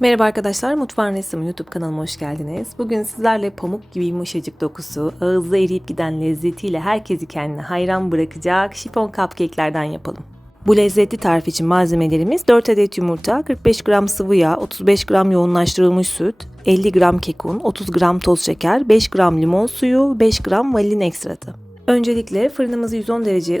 Merhaba arkadaşlar, Mutfağın Resmi YouTube kanalıma hoş geldiniz. Bugün sizlerle pamuk gibi yumuşacık dokusu, ağızda eriyip giden lezzetiyle herkesi kendine hayran bırakacak şifon cupcake'lerden yapalım. Bu lezzetli tarif için malzemelerimiz 4 adet yumurta, 45 gram sıvı yağ, 35 gram yoğunlaştırılmış süt, 50 gram kekun, 30 gram toz şeker, 5 gram limon suyu, 5 gram vanilin ekstratı. Öncelikle fırınımızı 110 dereceye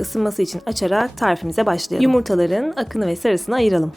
ısınması için açarak tarifimize başlayalım. Yumurtaların akını ve sarısını ayıralım.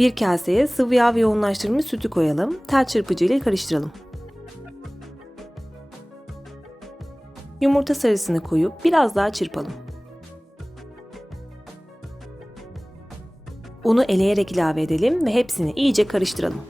Bir kaseye sıvı yağ ve yoğunlaştırılmış sütü koyalım. Tel çırpıcı ile karıştıralım. Yumurta sarısını koyup biraz daha çırpalım. Unu eleyerek ilave edelim ve hepsini iyice karıştıralım.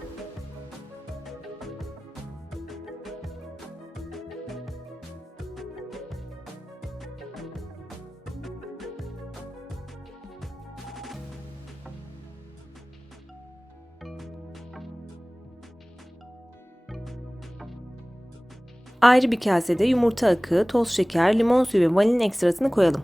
Ayrı bir kasede yumurta akı, toz şeker, limon suyu ve vanilin ekstrasını koyalım.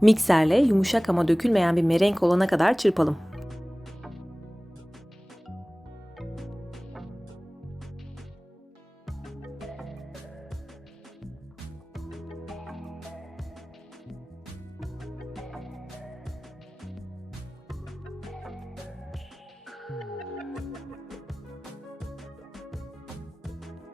Mikserle yumuşak ama dökülmeyen bir merenk olana kadar çırpalım.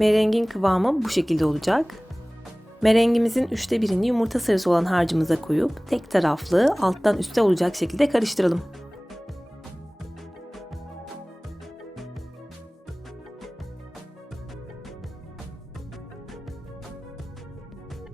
Merengin kıvamı bu şekilde olacak. Merengimizin üçte birini yumurta sarısı olan harcımıza koyup tek taraflı alttan üste olacak şekilde karıştıralım.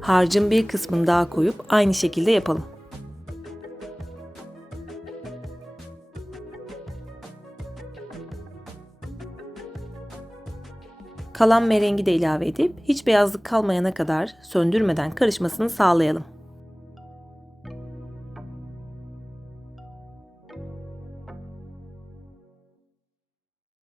Harcın bir kısmını daha koyup aynı şekilde yapalım. Kalan merengi de ilave edip hiç beyazlık kalmayana kadar söndürmeden karışmasını sağlayalım.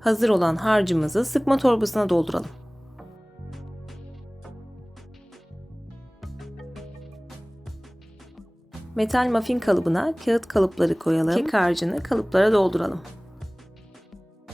Hazır olan harcımızı sıkma torbasına dolduralım. Metal muffin kalıbına kağıt kalıpları koyalım. Kek harcını kalıplara dolduralım.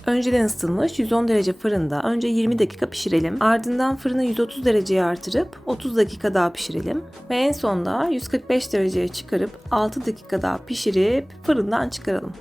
Önceden ısıtılmış 110 derece fırında önce 20 dakika pişirelim. Ardından fırını 130 dereceye artırıp 30 dakika daha pişirelim. Ve en sonda 145 dereceye çıkarıp 6 dakika daha pişirip fırından çıkaralım.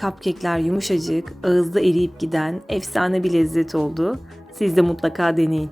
Cupcake'ler yumuşacık, ağızda eriyip giden efsane bir lezzet oldu. Siz de mutlaka deneyin.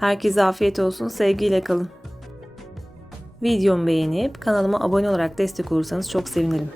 Herkese afiyet olsun, sevgiyle kalın. Videomu beğenip kanalıma abone olarak destek olursanız çok sevinirim.